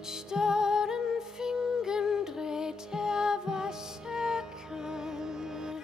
Mit starren Fingern dreht er, was er kann.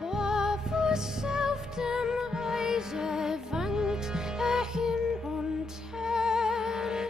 Barfuß auf dem Eise wankt er hin und her.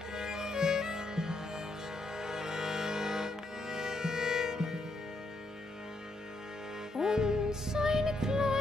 Und seine Kleine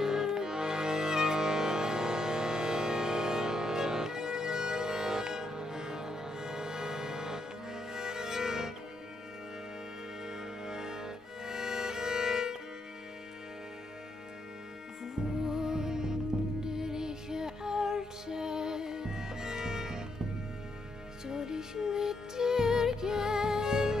würde ich mit dir gehen.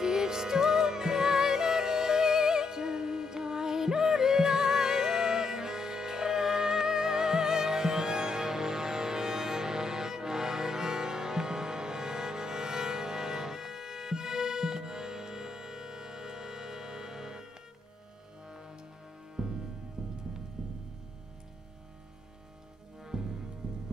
Willst du meinen Lieden, deine Leiden tränen?